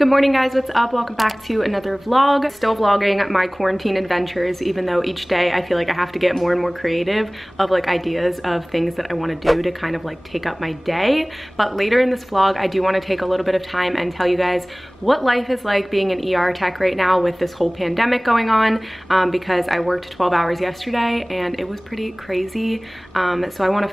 Good morning guys, what's up? Welcome back to another vlog. Still vlogging my quarantine adventures even though each day I feel like I have to get more and more creative of like ideas of things that I want to do to kind of like take up my day. But later in this vlog, I do want to take a little bit of time and tell you guys what life is like being an ER tech right now with this whole pandemic going on um, because I worked 12 hours yesterday and it was pretty crazy. Um, so I want to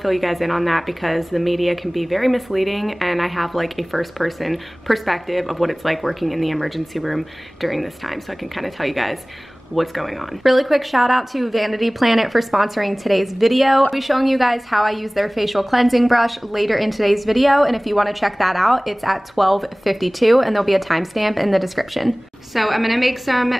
fill you guys in on that because the media can be very misleading and I have like a first person perspective of what it's like like working in the emergency room during this time so I can kind of tell you guys what's going on. Really quick shout out to Vanity Planet for sponsoring today's video. I'll be showing you guys how I use their facial cleansing brush later in today's video and if you want to check that out it's at 12.52 and there'll be a timestamp in the description. So I'm gonna make some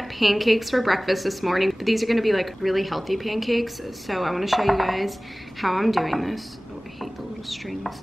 pancakes for breakfast this morning but these are gonna be like really healthy pancakes so I want to show you guys how I'm doing this. Oh I hate the little strings.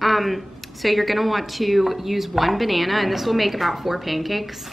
Um, so you're gonna want to use one banana and this will make about four pancakes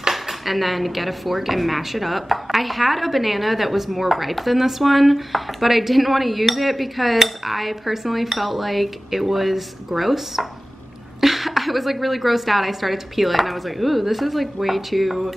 and then get a fork and mash it up. I had a banana that was more ripe than this one, but I didn't want to use it because I personally felt like it was gross. I was like really grossed out. I started to peel it and I was like, ooh, this is like way too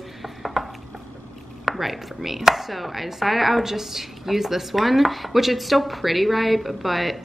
ripe for me. So I decided I would just use this one, which it's still pretty ripe, but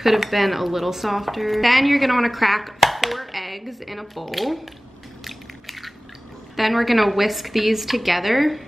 could have been a little softer. Then you're gonna wanna crack four eggs in a bowl. Then we're gonna whisk these together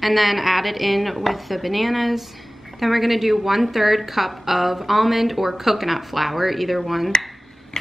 and then add it in with the bananas. Then we're gonna do one third cup of almond or coconut flour, either one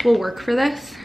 will work for this.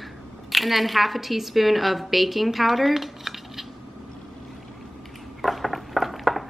And then half a teaspoon of baking powder.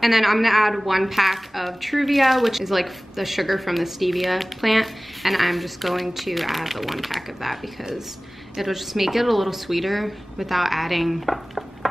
And then I'm gonna add one pack of Truvia, which is like the sugar from the stevia plant. And I'm just going to add the one pack of that because it'll just make it a little sweeter without adding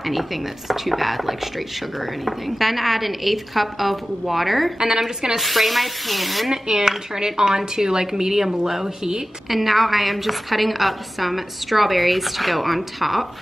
anything that's too bad, like straight sugar or anything. Then add an eighth cup of water. And then I'm just gonna spray my pan and turn it on to like medium low heat. And now I am just cutting up some strawberries to go on top.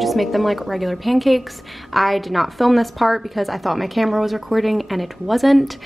Just make them like regular pancakes. I did not film this part because I thought my camera was recording and it wasn't.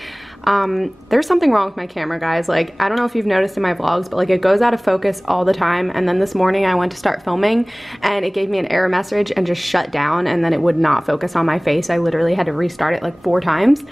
Um, there's something wrong with my camera, guys. Like, I don't know if you've noticed in my vlogs, but like it goes out of focus all the time. And then this morning I went to start filming and it gave me an error message and just shut down and then it would not focus on my face. I literally had to restart it like four times.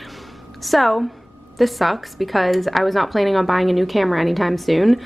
So this sucks because I was not planning on buying a new camera anytime soon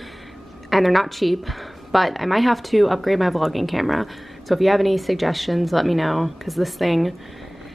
and they're not cheap, but I might have to upgrade my vlogging camera. So if you have any suggestions, let me know because this thing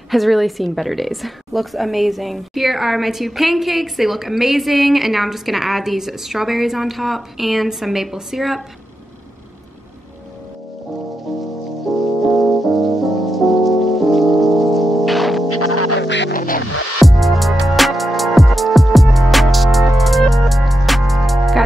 has really seen better days. Looks amazing. Here are my two pancakes. They look amazing. And now I'm just gonna add these strawberries on top and some maple syrup.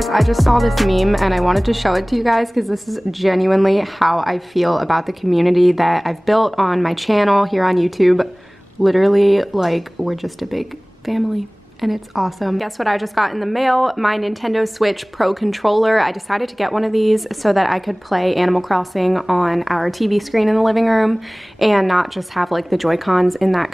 Guys, I just saw this meme and I wanted to show it to you guys because this is genuinely how I feel about the community that I've built on my channel here on YouTube. Literally, like, we're just a big family and it's awesome. Guess what I just got in the mail? My Nintendo Switch Pro controller. I decided to get one of these so that I could play Animal Crossing on our TV screen in the living room and not just have like the Joy-Cons in that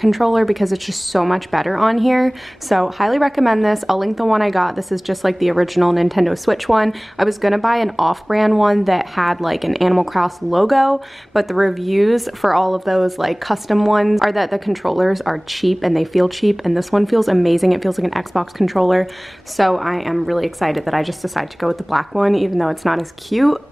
controller because it's just so much better on here. So highly recommend this. I'll link the one I got. This is just like the original Nintendo Switch one. I was gonna buy an off-brand one that had like an Animal Cross logo, but the reviews for all of those like custom ones are that the controllers are cheap and they feel cheap and this one feels amazing. It feels like an Xbox controller. So I am really excited that I just decided to go with the black one, even though it's not as cute.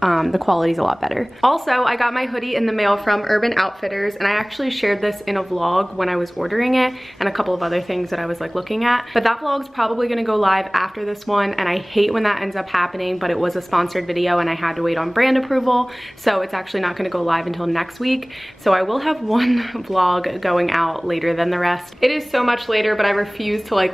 Um, the quality's a lot better. Also, I got my hoodie in the mail from Urban Outfitters, and I actually shared this in a vlog when I was ordering it, and a couple of other things that I was like looking at. But that vlog's probably gonna go live after this one, and I hate when that ends up happening, but it was a sponsored video and I had to wait on brand approval, so it's actually not gonna go live until next week. So I will have one vlog going out later than the rest. It is so much later, but I refuse to like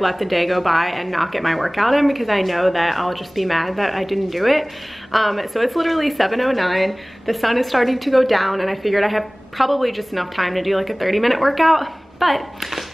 let the day go by and not get my workout in because I know that I'll just be mad that I didn't do it. Um, so it's literally 7.09. The sun is starting to go down and I figured I have probably just enough time to do like a 30 minute workout. But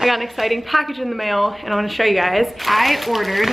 I got an exciting package in the mail and I wanna show you guys. I ordered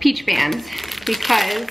peach bands because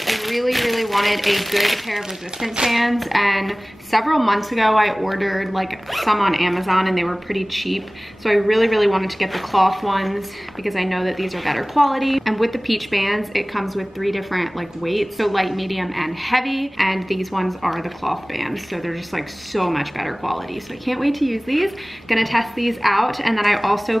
I really, really wanted a good pair of resistance bands and several months ago I ordered like some on Amazon and they were pretty cheap. So I really, really wanted to get the cloth ones because I know that these are better quality. And with the peach bands, it comes with three different like weights, so light, medium, and heavy. And these ones are the cloth bands. So they're just like so much better quality. So I can't wait to use these. Gonna test these out. And then I also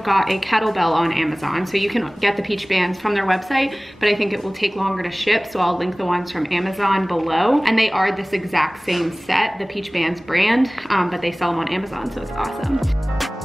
got a kettlebell on Amazon. So you can get the peach bands from their website, but I think it will take longer to ship. So I'll link the ones from Amazon below. And they are this exact same set. The Peach Bands brand, um, but they sell them on Amazon, so it's awesome.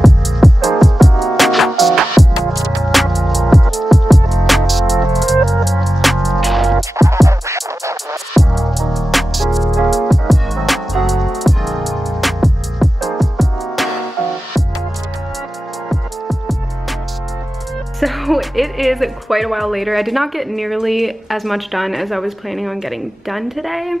Quite a while later. I did not get nearly as much done as I was planning on getting done today.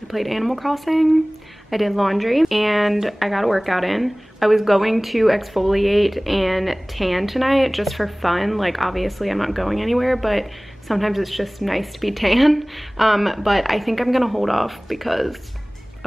I played Animal Crossing, I did laundry, and I got a workout in. I was going to exfoliate and tan tonight just for fun. Like obviously I'm not going anywhere, but sometimes it's just nice to be tan. Um, but I think I'm gonna hold off because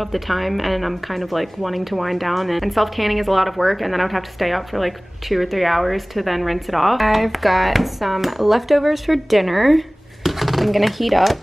of the time and I'm kind of like wanting to wind down and, and self-tanning is a lot of work and then I would have to stay up for like two or three hours to then rinse it off. I've got some leftovers for dinner. I'm gonna heat up.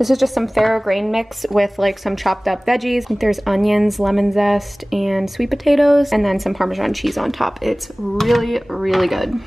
This is just some farro grain mix with like some chopped up veggies. I think there's onions, lemon zest, and sweet potatoes, and then some Parmesan cheese on top. It's really, really good.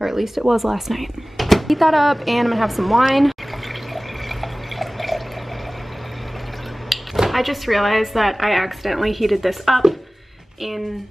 Or at least it was last night. Heat that up and I'm gonna have some wine. I just realized that I accidentally heated this up in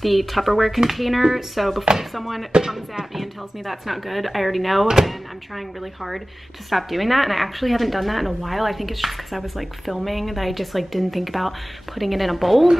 the Tupperware container. So before someone comes at me and tells me that's not good, I already know and I'm trying really hard to stop doing that. And I actually haven't done that in a while. I think it's just because I was like filming that I just like didn't think about putting it in a bowl.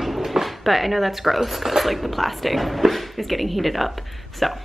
But I know that's gross because like the plastic is getting heated up. So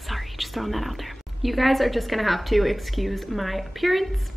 sorry, just throwing that out there. You guys are just gonna have to excuse my appearance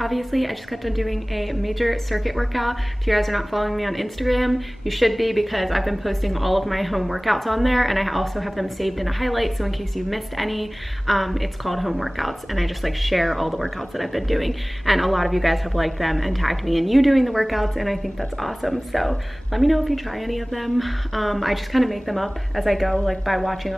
Obviously, I just got done doing a major circuit workout. If you guys are not following me on Instagram, you should be because I've been posting all of my home workouts on there and I also have them saved in a highlight. So in case you missed any, um, it's called home workouts and I just like share all the workouts that I've been doing. And a lot of you guys have liked them and tagged me in you doing the workouts and I think that's awesome. So let me know if you try any of them. Um, I just kind of make them up as I go, like by watching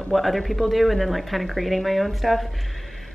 what other people do and then like kind of creating my own stuff.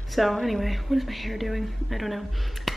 So anyway, what is my hair doing? I don't know.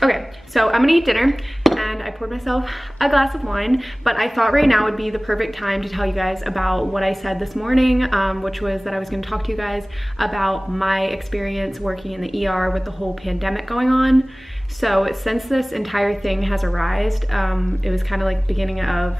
Okay, so I'm gonna eat dinner and I poured myself a glass of wine, but I thought right now would be the perfect time to tell you guys about what I said this morning, um, which was that I was gonna talk to you guys about my experience working in the ER with the whole pandemic going on. So since this entire thing has arisen, um, it was kind of like beginning of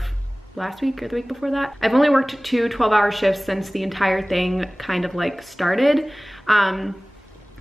last week or the week before that. I've only worked two 12 hour shifts since the entire thing kind of like started. Um,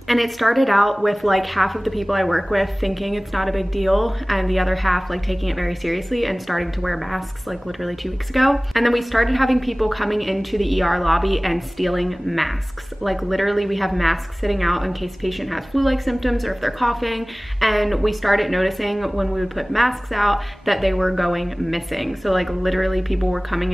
and it started out with like half of the people I work with thinking it's not a big deal and the other half like taking it very seriously and starting to wear masks like literally two weeks ago. And then we started having people coming into the ER lobby and stealing masks. Like literally we have masks sitting out in case patient has flu-like symptoms or if they're coughing. And we started noticing when we would put masks out that they were going missing. So like literally people were coming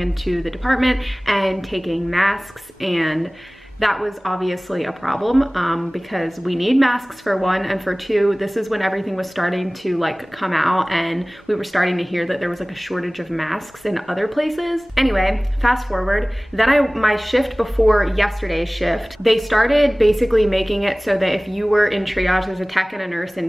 into the department and taking masks and that was obviously a problem um, because we need masks for one and for two. This is when everything was starting to like come out and we were starting to hear that there was like a shortage of masks in other places. Anyway fast forward. Then I my shift before yesterday's shift they started basically making it so that if you were in triage there's a tech and a nurse in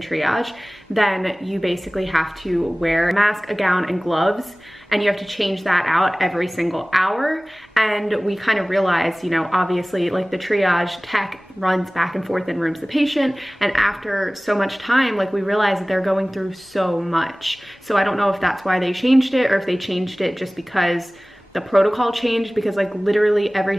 triage then you basically have to wear a mask a gown and gloves and you have to change that out every single hour. And we kind of realized, you know, obviously like the triage tech runs back and forth and rooms the patient. And after so much time, like we realized that they're going through so much. So I don't know if that's why they changed it or if they changed it just because the protocol changed because like literally every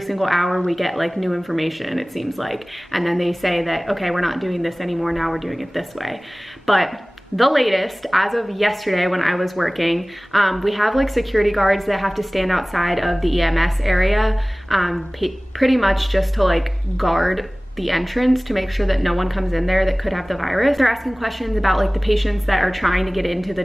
single hour we get like new information it seems like and then they say that okay we're not doing this anymore now we're doing it this way but the latest, as of yesterday when I was working, um, we have like security guards that have to stand outside of the EMS area um, pretty much just to like guard the entrance to make sure that no one comes in there that could have the virus. They're asking questions about like the patients that are trying to get into the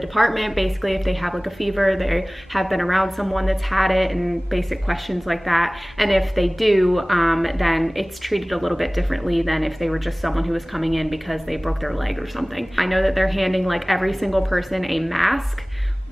department. Basically, if they have like a fever, they have been around someone that's had it and basic questions like that. And if they do, um, then it's treated a little bit differently than if they were just someone who was coming in because they broke their leg or something. I know that they're handing like every single person a mask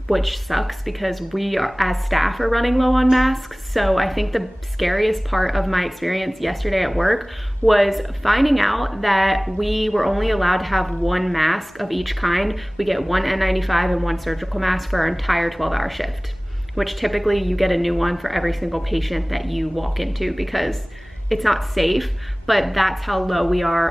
which sucks because we are as staff are running low on masks. So I think the scariest part of my experience yesterday at work was finding out that we were only allowed to have one mask of each kind. We get one N95 and one surgical mask for our entire 12 hour shift, which typically you get a new one for every single patient that you walk into because it's not safe, but that's how low we are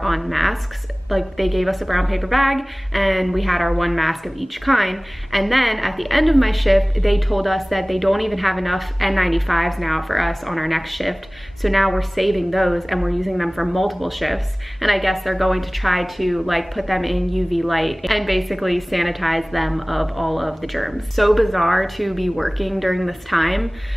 on masks. Like they gave us a brown paper bag and we had our one mask of each kind. And then at the end of my shift, they told us that they don't even have enough N95s now for us on our next shift. So now we're saving those and we're using them for multiple shifts. And I guess they're going to try to like put them in UV light and basically sanitize them of all of the germs. So bizarre to be working during this time.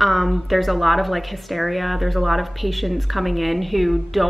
Um, there's a lot of like hysteria. There's a lot of patients coming in who don't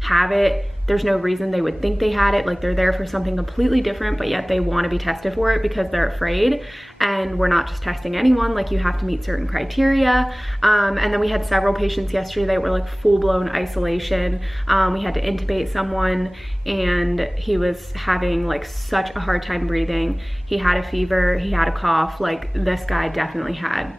have it there's no reason they would think they had it. Like they're there for something completely different but yet they want to be tested for it because they're afraid. And we're not just testing anyone like you have to meet certain criteria. Um, and then we had several patients yesterday that were like full-blown isolation. Um, we had to intubate someone and he was having like such a hard time breathing. He had a fever he had a cough like this guy definitely had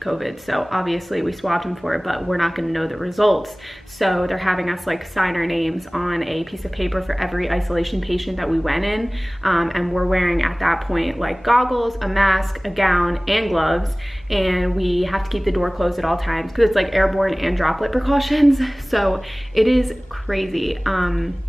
covid. So obviously we swabbed him for it but we're not going to know the results. So they're having us like sign our names on a piece paper for every isolation patient that we went in. Um, and we're wearing at that point like goggles a mask a gown and gloves. And we have to keep the door closed at all times because it's like airborne and droplet precautions. So it is crazy. Um,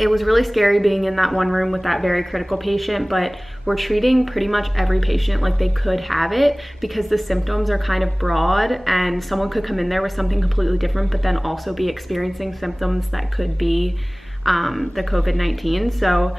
it was really scary being in that one room with that very critical patient, but we're treating pretty much every patient like they could have it because the symptoms are kind of broad and someone could come in there with something completely different, but then also be experiencing symptoms that could be um, the COVID-19. So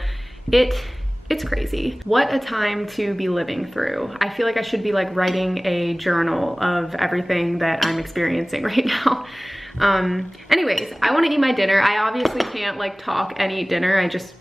it it's crazy. What a time to be living through. I feel like I should be like writing a journal of everything that I'm experiencing right now. Um, anyways, I wanna eat my dinner. I obviously can't like talk and eat dinner. I just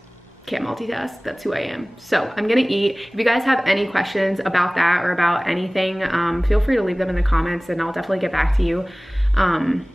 can't multitask. That's who I am. So I'm gonna eat. If you guys have any questions about that or about anything, um, feel free to leave them in the comments and I'll definitely get back to you. Um,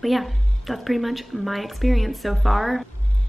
but yeah, that's pretty much my experience so far.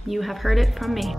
You have heard it from me.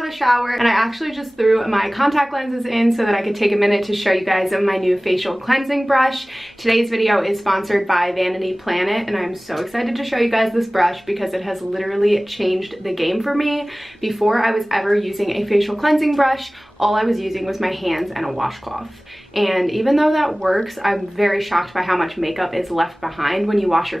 The shower and I actually just threw my contact lenses in so that I could take a minute to show you guys my new facial cleansing brush. Today's video is sponsored by Vanity Planet and I'm so excited to show you guys this brush because it has literally changed the game for me. Before I was ever using a facial cleansing brush, all I was using was my hands and a washcloth. And mm-hmm. even though that works, I'm very shocked by how much makeup is left behind when you wash your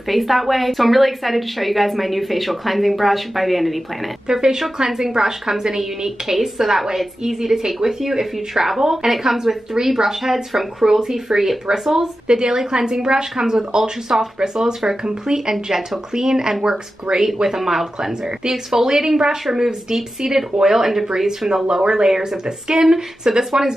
face that way. So I'm really excited to show you guys my new facial cleansing brush by Vanity Planet. Their facial cleansing brush comes in a unique case so that way it's easy to take with you if you travel. And it comes with three brush heads from cruelty-free bristles. The daily cleansing brush comes with ultra soft bristles for a complete and gentle clean and works great with a mild cleanser. The exfoliating brush removes deep-seated oil and debris from the lower layers of the skin. So this one is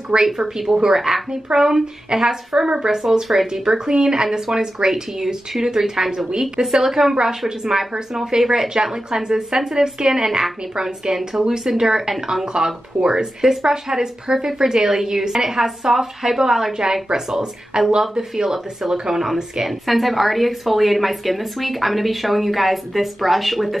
great for people who are acne It has firmer bristles for a deeper clean and this one is great to use two to three times a week. The silicone brush, which is my personal favorite, gently cleanses sensitive skin and acne prone skin to loosen dirt and unclog pores. This brush head is perfect for daily use and it has soft hypoallergenic bristles. I love the feel of the silicone on the skin. Since I've already exfoliated my skin this week, I'm gonna be showing you guys this brush with the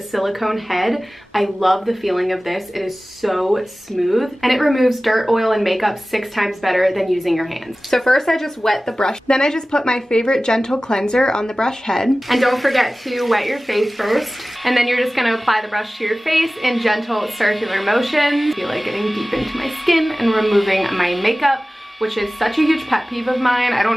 silicone head. I love the feeling of this. It is so smooth and it removes dirt, oil, and makeup six times better than using your hands. So first I just wet the brush. Then I just put my favorite gentle cleanser on the brush head. And don't forget to wet your face first. And then you're just gonna apply the brush to your face in gentle circular motions. I feel like getting deep into my skin and removing my makeup which is such a huge pet peeve of mine. I don't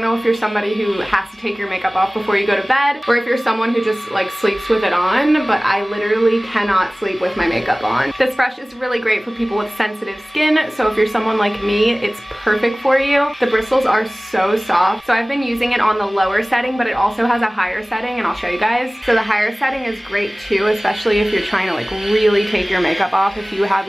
know if you're somebody who has to take your makeup off before you go to bed or if you're someone who just like sleeps with it on, but I literally cannot sleep with my makeup on. This brush is really great for people with sensitive skin, so if you're someone like me, it's perfect for you. The bristles are so soft. So I've been using it on the lower setting, but it also has a higher setting, and I'll show you guys. So the higher setting is great too, especially if you're trying to like really take your makeup off, if you had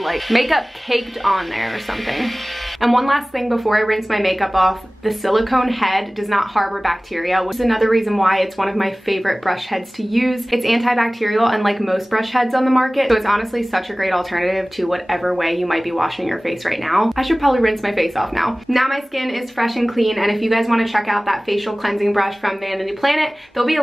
like makeup caked on there or something. And one last thing before I rinse my makeup off, the silicone head does not harbor bacteria, which is another reason why it's one of my favorite brush heads to use. It's antibacterial unlike most brush heads on the market, so it's honestly such a great alternative to whatever way you might be washing your face right now. I should probably rinse my face off now. Now my skin is fresh and clean, and if you guys wanna check out that facial cleansing brush from Vanity Planet, there'll be a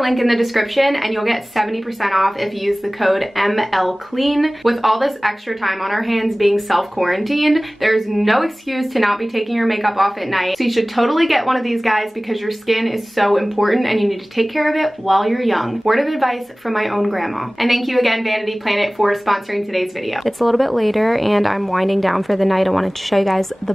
link in the description and you'll get 70% off if you use the code MLCLEAN. With all this extra time on our hands being self-quarantined, there's no excuse to not be taking your makeup off at night. So you should totally get one of these guys because your skin is so important and you need to take care of it while you're young. Word of advice from my own grandma. And thank you again Vanity Planet for sponsoring today's video. It's a little bit later and I'm winding down for the night. I wanted to show you guys the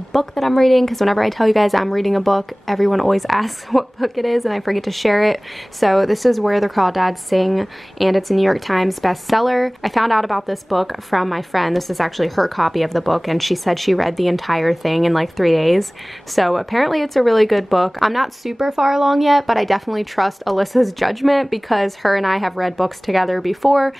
book that I'm reading because whenever I tell you guys I'm reading a book, everyone always asks what book it is and I forget to share it. So this is Where the Crawdads Sing and it's a New York Times bestseller. I found out about this book from my friend. This is actually her copy of the book and she said she read the entire thing in like three days. So apparently it's a really good book. I'm not super far along yet, but I definitely trust Alyssa's judgment because her and I have read books together before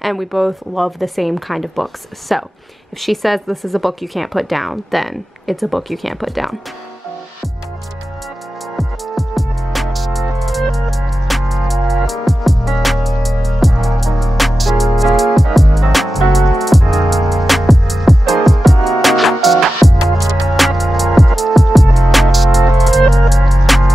and we both love the same kind of books. So if she says this is a book you can't put down, then it's a book you can't put down.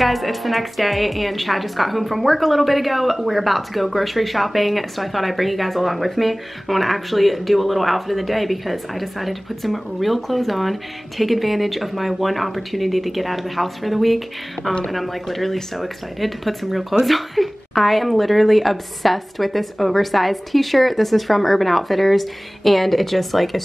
Guys, it's the next day and Chad just got home from work a little bit ago. We're about to go grocery shopping, so I thought I'd bring you guys along with me. I wanna actually do a little outfit of the day because I decided to put some real clothes on, take advantage of my one opportunity to get out of the house for the week. Um, and I'm like literally so excited to put some real clothes on. I am literally obsessed with this oversized t-shirt. This is from Urban Outfitters and it just like is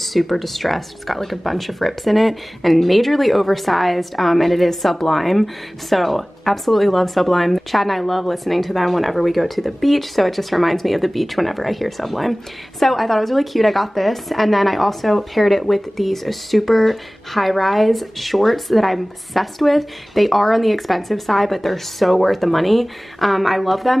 super distressed. It's got like a bunch of rips in it and majorly oversized um, and it is Sublime. So absolutely love Sublime. Chad and I love listening to them whenever we go to the beach. So it just reminds me of the beach whenever I hear Sublime. So I thought it was really cute. I got this and then I also paired it with these super high-rise shorts that I'm obsessed with. They are on the expensive side, but they're so worth the money. Um, I love them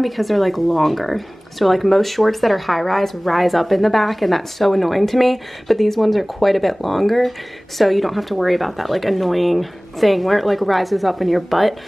because they're like longer. So like most shorts that are high rise rise up in the back and that's so annoying to me. But these ones are quite a bit longer. So you don't have to worry about that like annoying thing where it like rises up in your butt.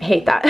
I hate that.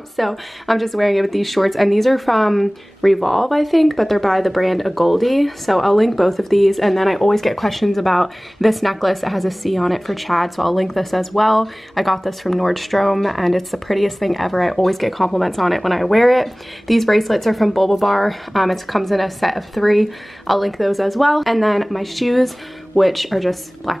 so I'm just wearing it with these shorts and these are from Revolve, I think, but they're by the brand Agolde. So I'll link both of these. And then I always get questions about this necklace. It has a C on it for Chad, so I'll link this as well. I got this from Nordstrom and it's the prettiest thing ever. I always get compliments on it when I wear it. These bracelets are from BaubleBar. Um, it comes in a set of three. I'll link those as well. And then my shoes which are just black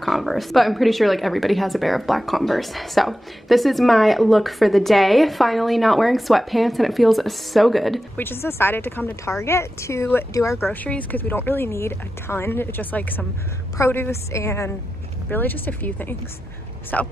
Converse. But I'm pretty sure like everybody has a pair of black Converse. So this is my look for the day. Finally not wearing sweatpants and it feels so good. We just decided to come to Target to do our groceries because we don't really need a ton, just like some produce and really just a few things. So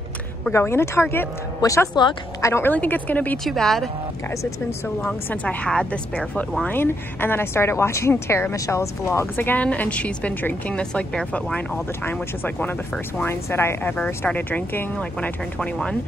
we're going into Target. Wish us luck. I don't really think it's gonna be too bad. Guys, it's been so long since I had this barefoot wine and then I started watching Tara Michelle's vlogs again and she's been drinking this like barefoot wine all the time, which is like one of the first wines that I ever started drinking like when I turned 21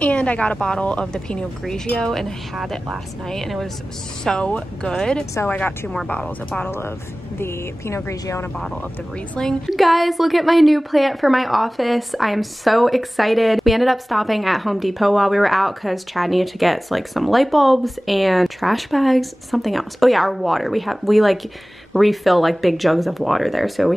and I got a bottle of the Pinot Grigio and I had it last night and it was so good. So I got two more bottles, a bottle of the Pinot Grigio and a bottle of the Riesling. Guys, look at my new plant for my office. I am so excited. We ended up stopping at Home Depot while we were out because Chad needed to get like some light bulbs and trash bags, something else. Oh yeah, our water. We have, we like refill like big jugs of water there. So we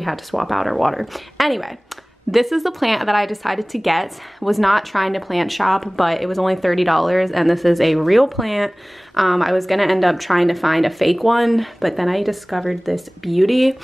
had to swap out our water. Anyway, This is the plant that I decided to get. Was not trying to plant shop, but it was only $30 and this is a real plant. Um, I was gonna end up trying to find a fake one, but then I discovered this beauty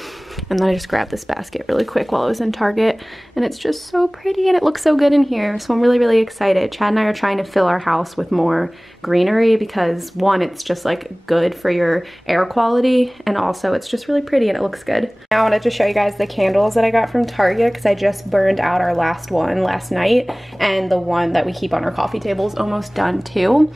and then I just grabbed this basket really quick while I was in Target and it's just so pretty and it looks so good in here. So I'm really, really excited. Chad and I are trying to fill our house with more greenery because one, it's just like good for your air quality and also it's just really pretty and it looks good. Now I wanted to show you guys the candles that I got from Target because I just burned out our last one last night and the one that we keep on our coffee table is almost done too.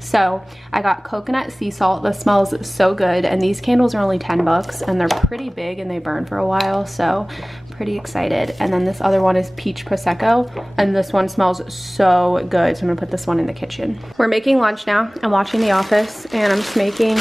So I got coconut sea salt. This smells so good. And these candles are only 10 bucks and they're pretty big and they burn for a while. So pretty excited. And then this other one is peach prosecco. And this one smells so good. So I'm gonna put this one in the kitchen. We're making lunch now. I'm watching The Office and I'm just making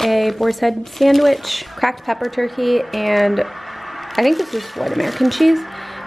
a boar's head sandwich, cracked pepper turkey, and I think this is white American cheese.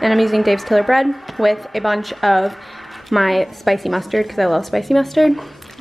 And I'm using Dave's Killer Bread with a bunch of my spicy mustard because I love spicy mustard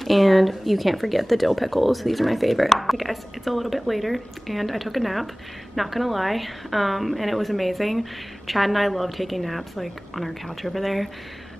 and you can't forget the dill pickles. These are my favorite. Hey guys it's a little bit later and i took a nap not gonna lie. Um, and it was amazing. Chad and i love taking naps like on our couch over there.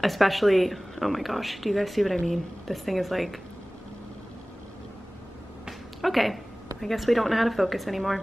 Especially oh my gosh do you guys see what i mean? This thing is like okay i guess we don't know how to focus anymore.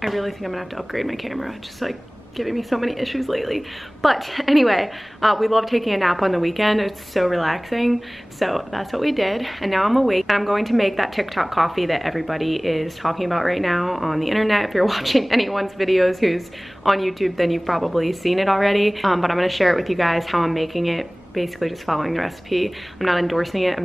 I really think i'm gonna have to upgrade my camera just like giving me so many issues lately. But anyway, uh, we love taking a nap on the weekend. It's so relaxing. So that's what we did. And now I'm awake and I'm going to make that TikTok coffee that everybody is talking about right now on the internet. If you're watching anyone's videos who's on YouTube, then you've probably seen it already. Um, but I'm gonna share it with you guys how I'm making it basically just following the recipe. I'm not endorsing it, I've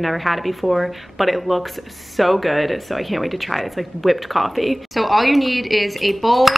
never had it before, but it looks so good, so I can't wait to try it. It's like whipped coffee. So all you need is a bowl,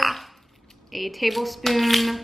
a tablespoon,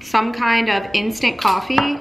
some kind of instant coffee,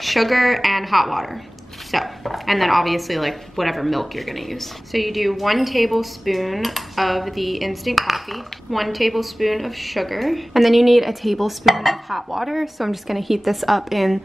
sugar, and hot water. So, and then obviously like whatever milk you're gonna use. So you do one tablespoon of the instant coffee, one tablespoon of sugar, and then you need a tablespoon of hot water. So I'm just gonna heat this up in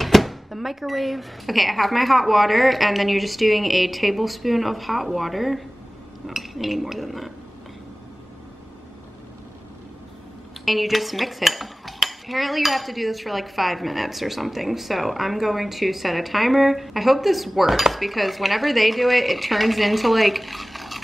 the microwave. Okay, I have my hot water and then you're just doing a tablespoon of hot water. Oh, I need more than that. And you just mix it. Apparently you have to do this for like five minutes or something. So I'm going to set a timer. I hope this works because whenever they do it, it turns into like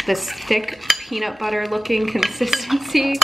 this thick peanut butter looking consistency.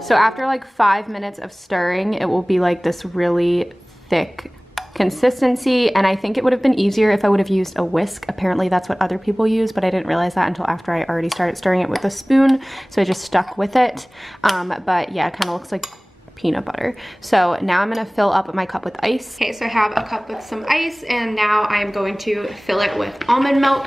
So after like five minutes of stirring, it will be like this really thick consistency and I think it would have been easier if I would have used a whisk. Apparently that's what other people use, but I didn't realize that until after I already started stirring it with a spoon. So I just stuck with it. Um, but yeah, it kind of looks like peanut butter. So now I'm gonna fill up my cup with ice. Okay, so I have a cup with some ice and now I'm going to fill it with almond milk.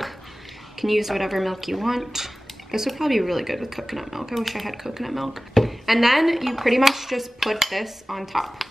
You can use whatever milk you want. This would probably be really good with coconut milk. I wish I had coconut milk. And then you pretty much just put this on top.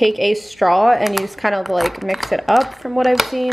Take a straw and you just kind of like mix it up from what I've seen.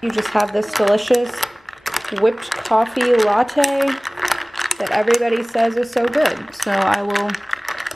You just have this delicious whipped coffee latte that everybody says is so good. So I will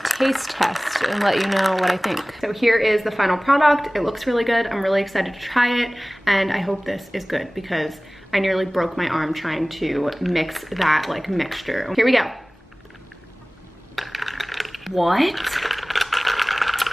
taste test and let you know what I think. So here is the final product. It looks really good. I'm really excited to try it and I hope this is good because I nearly broke my arm trying to mix that like mixture. Here we go. What?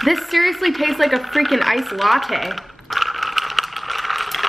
This seriously tastes like a freaking iced latte.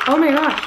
Oh my gosh.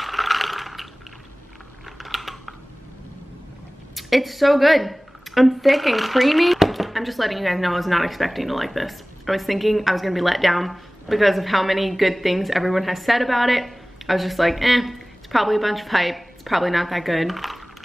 It's so good. I'm thick and creamy. I'm just letting you guys know I was not expecting to like this. I was thinking I was gonna be let down because of how many good things everyone has said about it. I was just like, eh, it's probably a bunch of hype. It's probably not that good.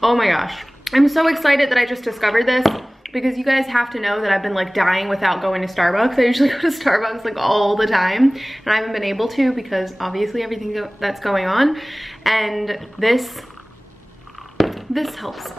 Oh my gosh. I'm so excited that I just discovered this because you guys have to know that I've been like dying without going to Starbucks. I usually go to Starbucks like all the time and I haven't been able to because obviously everything that's going on. And this, this helps.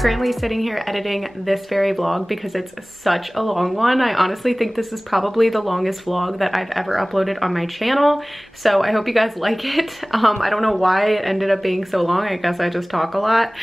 Currently sitting here editing this very vlog because it's such a long one. I honestly think this is probably the longest vlog that I've ever uploaded on my channel. So I hope you guys like it. Um, I don't know why it ended up being so long. I guess I just talk a lot.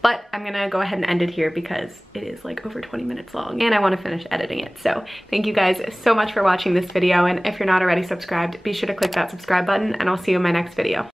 But I'm gonna go ahead and end it here because it is like over 20 minutes long and I wanna finish editing it. So thank you guys so much for watching this video. And if you're not already subscribed, be sure to click that subscribe button and I'll see you in my next video.